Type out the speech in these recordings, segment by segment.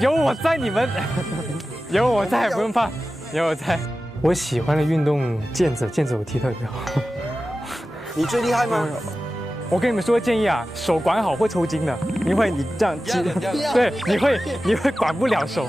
有我在，你们 有我在，不用怕，有我在。我喜欢的运动毽子，毽子我踢特别好。你最厉害吗？我跟你们说个建议啊，手管好会抽筋的，因为你这样踢，对，你会你会管不了手。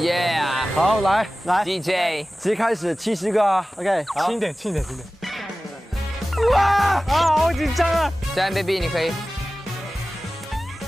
耶！好，来来 DJ，直接开始七十个啊，OK，轻一点，轻一点，轻一点。哇啊，好紧张啊！这样 baby 你可以。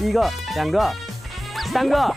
一个，两个，三个，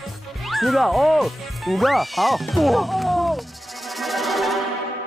四个，哦，五个，好，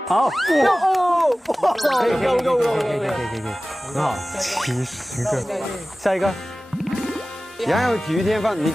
好，哦，可以可以可以可以可以可以可以，很好，七十个，下一个。杨有体育天分，你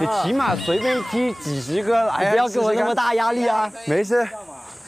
你起码随便踢几十个来，不要给我那么大压力啊！没事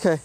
，OK。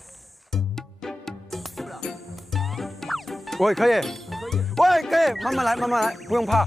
喂，可以，喂，可以，慢慢来，慢慢来，不用怕。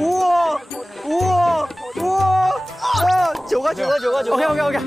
哇哇哇啊！九个，九个，九个，九个。OK OK OK。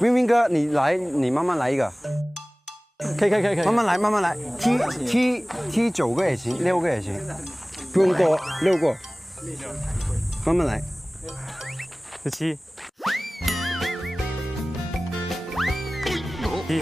冰冰哥，你来，你慢慢来一个。可以可以可以可以，慢慢来慢慢来，踢踢踢九个也行，六个也行，不用多，六个，慢慢来。十七。一。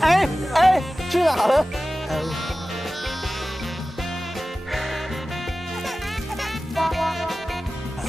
哎哎，去哪了？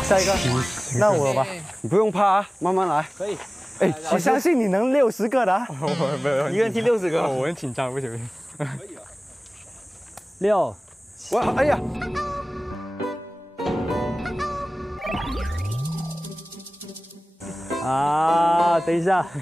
下一个，那我吧，你不用怕啊，慢慢来。可以。哎，我相信你能六十个的。我没有，一个人踢六十个，我很紧张，不行不行。可 以六，我哎呀。啊，等一下。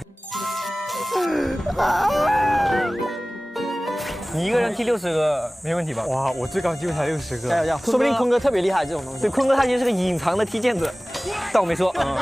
你一个人踢六十个没问题吧？哇，我最高记录才六十个。加油加油！说不定坤哥特别厉害这种东西。对，坤哥他其实是个隐藏的踢毽子，但我没说。嗯，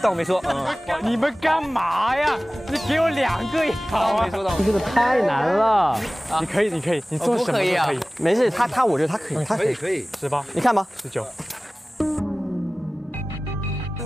但我没说。嗯，你们干嘛呀？你给我两个也好啊。没说到。这个太难了。你可以，你可以，你做什么都可以。没事，他他，我觉得他可以，他可以可以。十八，你看吧，十九。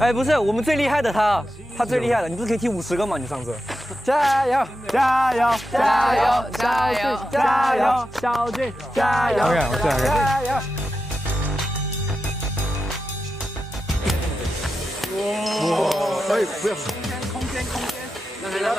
哎，不是，我们最厉害的他，他最厉害的，你不是可以踢五十个吗？你上次。加油！加油！加油！加油！加油！小俊，加油！加油！加油！哇！哎，不要！空间，空间，空间来来来来，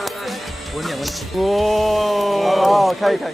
稳点，稳点。哇！可以，可以。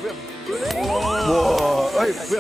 哇！哎，不要！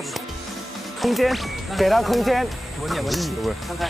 空间，给他空间。稳点，稳点。看开。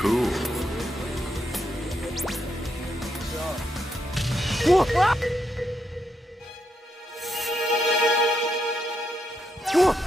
Cool。哇！哇！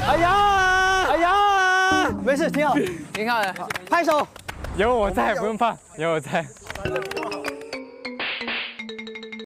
哎呀！哎呀！没事，挺好，挺好的，拍手。有我在，不用怕，有我在。